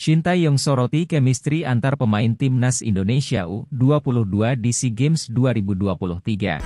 Shin Tae-yong soroti chemistry antar pemain timnas Indonesia U22 di SEA Games 2023.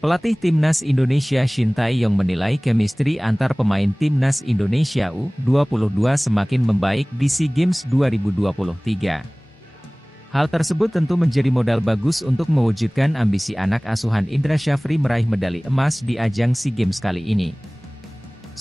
Pelatih timnas Indonesia Shin Tae-yong menilai chemistry antar pemain timnas Indonesia U22 semakin membaik di SEA Games 2023. Hal tersebut tentu menjadi modal bagus untuk mewujudkan ambisi anak asuhan Indra Syafri meraih medali emas di ajang SEA Games kali ini.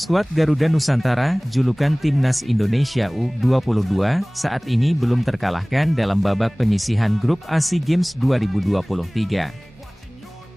Skuad Garuda Nusantara, julukan Timnas Indonesia U22, saat ini belum terkalahkan dalam babak penyisihan grup ASI Games 2023.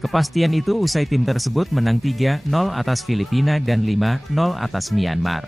Kepastian itu usai tim tersebut menang 3-0 atas Filipina dan 5-0 atas Myanmar.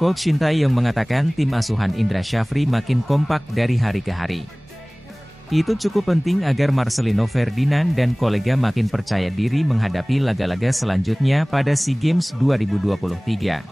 Coach Shintai yang mengatakan tim asuhan Indra Syafri makin kompak dari hari ke hari. Itu cukup penting agar Marcelino Ferdinand dan kolega makin percaya diri menghadapi laga-laga selanjutnya pada SEA Games 2023.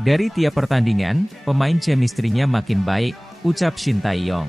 Dari tiap pertandingan, pemain chemistry-nya makin baik, ucap Shin Tae-yong.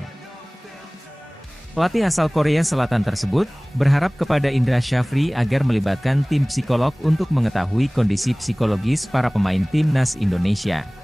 Pelatih asal Korea Selatan tersebut, berharap kepada Indra Syafri agar melibatkan tim psikolog untuk mengetahui kondisi psikologis para pemain timnas Indonesia.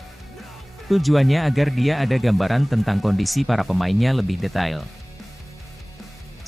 Tujuannya agar dia ada gambaran tentang kondisi para pemainnya lebih detail.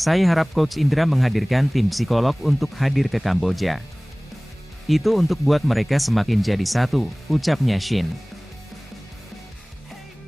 Saya harap Coach Indra menghadirkan tim psikolog untuk hadir ke Kamboja. Itu untuk buat mereka semakin jadi satu, ucapnya Shin.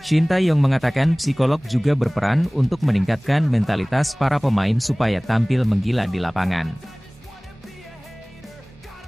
Shin Tae-yong mengatakan psikolog juga berperan untuk meningkatkan mentalitas para pemain supaya tampil menggila di lapangan.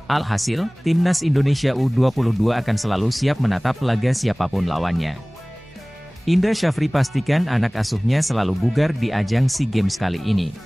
Alhasil, timnas Indonesia U22 akan selalu siap menatap laga siapa pun lawannya. Indra Syafri pastikan anak asuhnya selalu bugar di ajang SEA Games kali ini.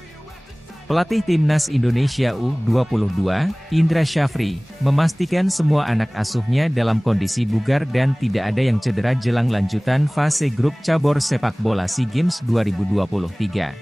Pelatih timnas Indonesia U22, Indra Syafri, memastikan semua anak asuhnya dalam kondisi bugar dan tidak ada yang cedera jelang lanjutan fase grup cabur sepak bola SEA Games 2023.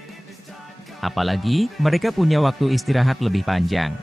Apalagi, mereka punya waktu istirahat lebih panjang.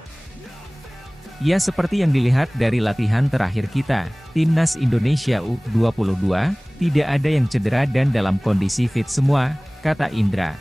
Ya seperti yang dilihat dari latihan terakhir kita, Timnas Indonesia U22, tidak ada yang cedera dan dalam kondisi fit semua, kata Indra.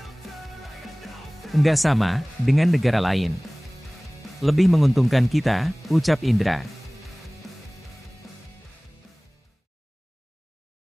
Enggak sama, dengan negara lain. Lebih menguntungkan kita, ucap Indra.